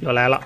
又来了。